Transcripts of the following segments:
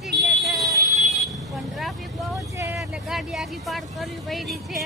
પણ ટ્રાફિક બહુ છે એટલે ગાડી આખી પાર્ક કરવી પડી છે.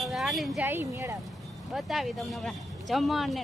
હવે હાલીને જાય મેળામાં. બતાવી તમને હમણાં. જમણ ને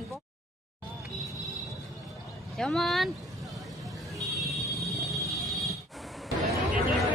જમણ.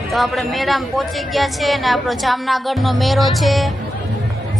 તો આપણે મેળામાં પહોંચી ગયા છે ને આપણો જામનગરનો મેળો છે.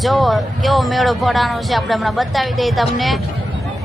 જોવો કેવો મેળો ભરાણો છે. આપણે હમણાં બતાવી દઈએ તમને.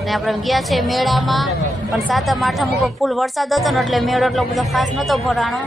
ને આપણે ગયા છે મેળામાં. પણ સાતમ, આઠમ ઉપર ફૂલ વરસાદ હતો ને એટલે મેળો એટલો બધો ખાસ નહોતો ભરાણો.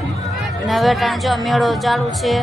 ને હવે ટાણે જો મેળો ચાલુ છે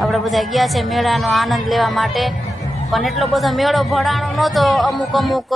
આપણે બધા ગયા છે મેળાનો આનંદ લેવા માટે. પણ એટલો બધો મેળો ભરાણો નહોતો, અમુક અમુક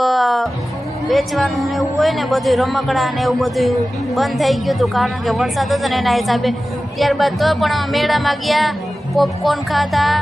વેચવાનું ને એવું હોય ને બધું રમકડા ને એવું બધું બંધ થઈ ગયું હતું કારણ કે વરસાદ હતો ને એના હિસાબે. ત્યારબાદ તો પણ મેળામાં ગયા પોપકોર્ન ખાધા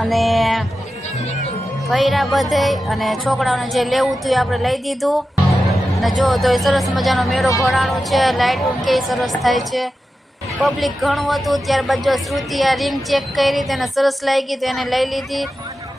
અને ફૈરા બધે અને છોકરાઓને જે લેવું હતું એ આપણે લઈ દીધું. અને જો તો એ સરસ મજાનો મેળો ભરાણો છે લાઇટ કે સરસ થાય છે. પબ્લિક ઘણું હતું, ત્યારબાદ જો શ્રુતિ આ રિંગ ચેક કરી, તેને સરસ લાગી તો એને લઈ લીધી.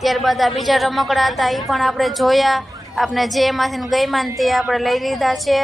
ત્યારબાદ આ બીજા રમકડા હતા એ પણ આપણે જોયા. આપણે જે એમાંથી ગઈમાં તે આપણે લઈ લીધા છે.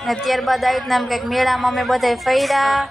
અને ત્યારબાદ આવી રીતના કંઈક મેળામાં અમે બધા ફર્યા.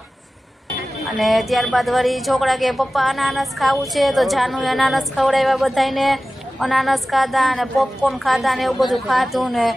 અને ત્યારબાદ વળી છોકરા કે પપ્પા અનાનસ ખાવું છે, તો જાનું અનાનસ ખવડાવ્યા બધાને અનાનસ ખાધા અને પોપકોર્ન ખાધા ને એવું બધું ખાધું ને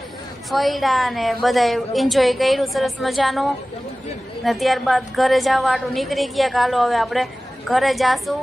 ફૈડા ને બધાએ એન્જોય કર્યું, સરસ મજાનું. ને ત્યારબાદ ઘરે જવાટું નીકળી ગયા કે હાલો હવે આપણે ઘરે જાશું.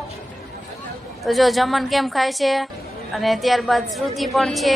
તો જો જમણ કેમ ખાય છે? અને ત્યારબાદ શ્રુતિ પણ છે.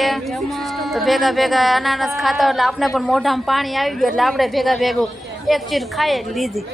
તો ભેગા ભેગા અનાનસ ખાતા એટલે આપણે પણ મોઢામાં પાણી આવી ગયું એટલે આપણે ભેગા ભેગું એક ચીર ખાઈ જ લીધી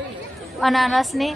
અનાનસની.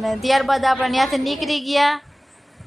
ને ત્યારબાદ આપણે ત્યાંથી નીકળી ગયા.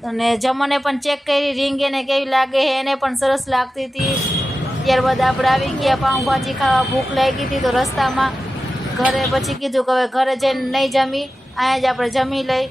અને જમને પણ ચેક કરી રીંગ એને કેવી લાગે છે એને પણ સરસ લાગતી હતી. ત્યારબાદ આપણે આવી ગયા પાઉંભાજી ખાવા ભૂખ લાગી હતી તો રસ્તામાં ઘરે પછી કીધું કે હવે ઘરે જઈને નહીં જમી અહીંયા જ આપણે જમી લઈ.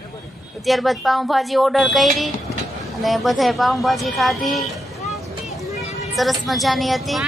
ત્યારબાદ પાઉંભાજી ઓર્ડર કરી અને બધાએ પાઉંભાજી ખાધી. સરસ મજાની હતી.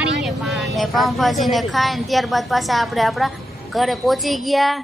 ને પાઉંભાજીને ખાઈને ત્યારબાદ પાછા આપણે આપણા ઘરે પહોંચી ગયા.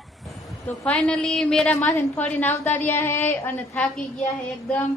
તો ફાઇનલી મેરામાંથી ફરીને આવતા રહ્યા હે અને થાકી ગયા હે એકદમ.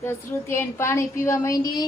તો શ્રુતિ આઈને પાણી પીવા માંડી.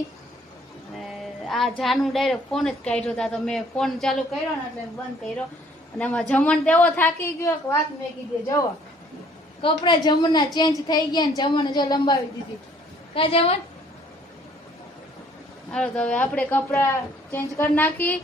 આ જાનું ડાયરેક્ટ ફોન જ કાઢ્યો હતા તો મેં ફોન ચાલુ કર્યો ને એટલે બંધ કર્યો. અને આમાં જમણ તેવો થાકી ગયો કે વાત મેં કીધી જવો કપડા જમણના ચેન્જ થઈ ગયા ને જમણ જો લંબાવી દીધી. કા જમણ? હાલો તો હવે આપણે કપડાં ચેન્જ કરી નાખી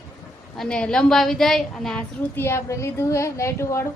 અને લંબાવી દઈ. અને આ શ્રુતિ આપણે લીધું હે લાઈટું વાળું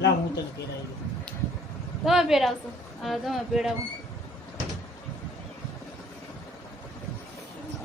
લાવ હું તને પહેરાવી દઉં. તમે પહેરાવશો હા તમે પહેરાવો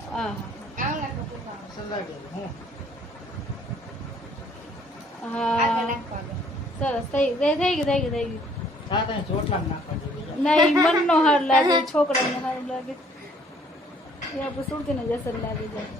હા સંભાળી દે, હું. હા સરસ થઈ ગયું થઈ ગયું થઈ ગયું થઈ ગયું હા, તને ચોટલામાં નાખવા જેવી. નહીં મનનો હાર લાગે છોકરાને સારું લાગે એ આપણે શ્રુતિને જ અસર લાગે જાય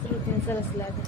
શ્રુતિને સરસ લાગે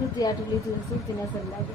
શ્રુતિ આટલું લીધું ને શ્રુતિને અસર લાગે.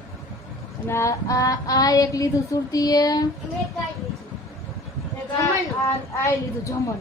અને આ આ આ એક લીધું સુરતી એ આ- આ આ લીધું જમણ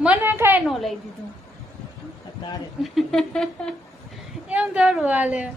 મને કાંઈ ન લઈ દીધું. એમ થોડું હાલે.